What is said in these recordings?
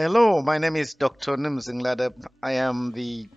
Hello, my name is Dr. Nimzing Ladep. I am the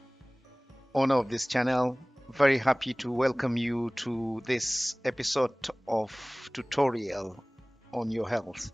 owner of this channel. Very happy to welcome you to this episode of tutorial on your health.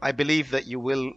I believe that you will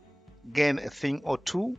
gain a thing or two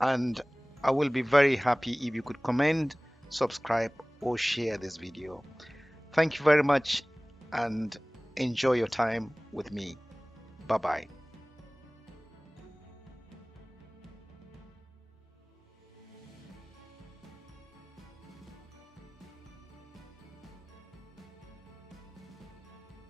and I will be very happy if you could comment, subscribe or share this video. Thank you very much and enjoy your time with me. Bye bye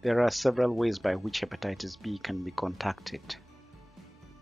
There are several ways by which hepatitis B can be contacted.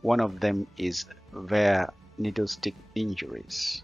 One of them is via needle stick injuries.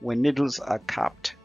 When needles are capped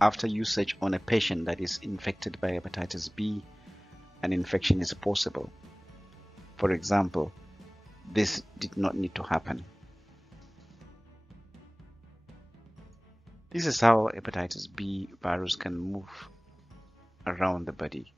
after usage on a patient that is infected by hepatitis B, an infection is possible. For example, this did not need to happen. This is how hepatitis B virus can move around the body.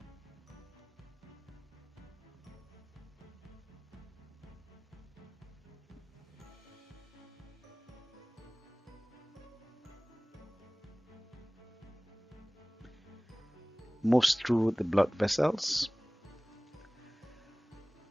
Moves through the blood vessels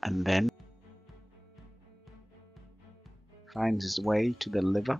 and then finds its way to the liver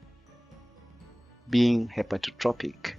being hepatotropic,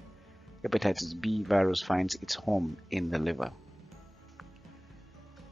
hepatitis B virus finds its home in the liver.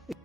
It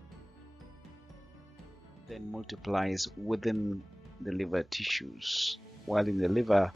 then multiplies within the liver tissues, while in the liver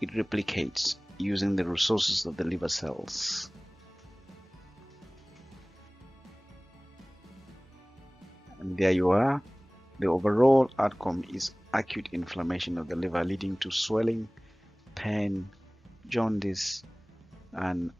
it replicates using the resources of the liver cells. And there you are. The overall outcome is acute inflammation of the liver leading to swelling, pain, jaundice, and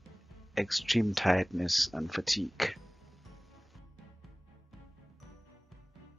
extreme tiredness and fatigue.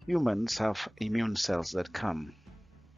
Humans have immune cells that come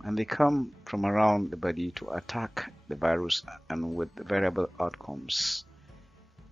and they come from around the body to attack the virus and with variable outcomes.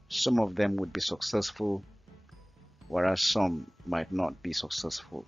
Some of them would be successful whereas some might not be successful.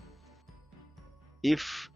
If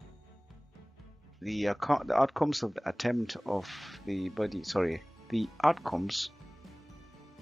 the, uh, the outcomes of the attempt of the body, sorry, the outcomes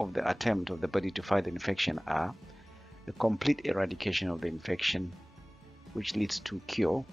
of the attempt of the body to fight the infection are the complete eradication of the infection, which leads to cure,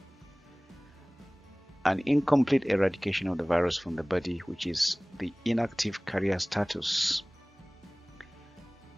an incomplete eradication of the virus from the body, which is the inactive carrier status,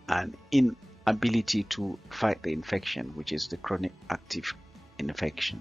an inability to fight the infection, which is the chronic active infection.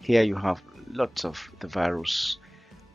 Here you have lots of the virus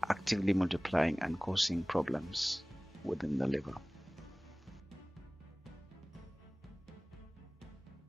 actively multiplying and causing problems within the liver.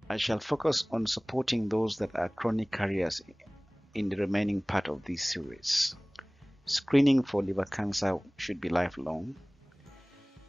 I shall focus on supporting those that are chronic carriers in the remaining part of this series. Screening for liver cancer should be lifelong.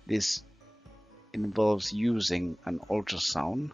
This involves using an ultrasound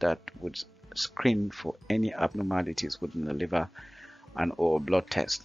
that would screen for any abnormalities within the liver and or blood test.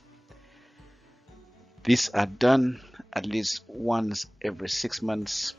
These are done at least once every six months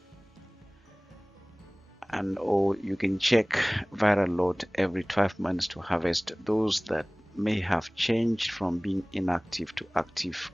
and or you can check viral load every 12 months to harvest those that may have changed from being inactive to active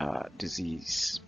uh, disease.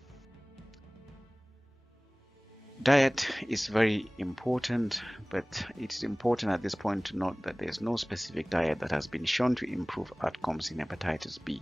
Diet is very important, but it's important at this point to note that there's no specific diet that has been shown to improve outcomes in hepatitis B.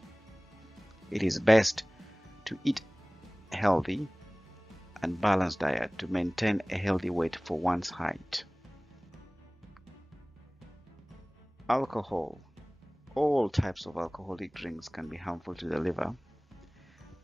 It is best to eat a healthy and balanced diet to maintain a healthy weight for one's height. Alcohol. All types of alcoholic drinks can be harmful to the liver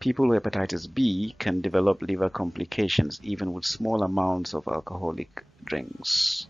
People with hepatitis B can develop liver complications even with small amounts of alcoholic drinks.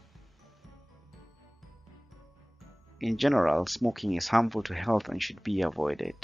In general, smoking is harmful to health and should be avoided.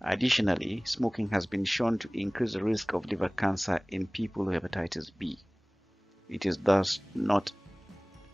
Additionally, smoking has been shown to increase the risk of liver cancer in people with hepatitis B. It is thus not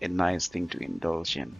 a nice thing to indulge in.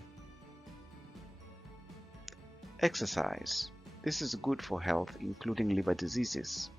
Exercise. This is good for health, including liver diseases.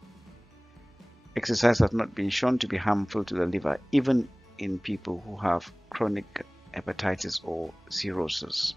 Exercise has not been shown to be harmful to the liver, even in people who have chronic hepatitis or cirrhosis.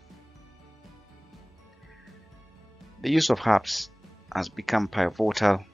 The use of herbs has become pivotal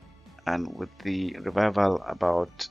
and with the revival about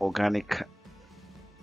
organic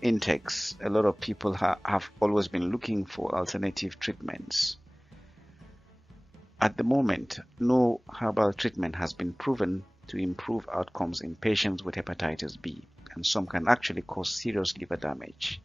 intakes, a lot of people ha have always been looking for alternative treatments. At the moment, no herbal treatment has been proven to improve outcomes in patients with hepatitis B, and some can actually cause serious liver damage.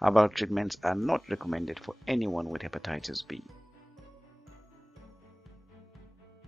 Herbal treatments are not recommended for anyone with hepatitis B.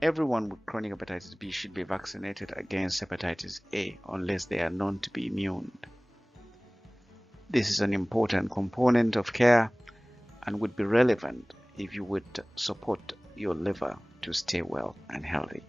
Everyone with chronic hepatitis B should be vaccinated against hepatitis A unless they are known to be immune. This is an important component of care and would be relevant if you would support your liver to stay well and healthy.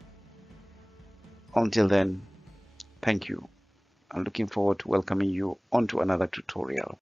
Until then, thank you. I'm looking forward to welcoming you onto another tutorial.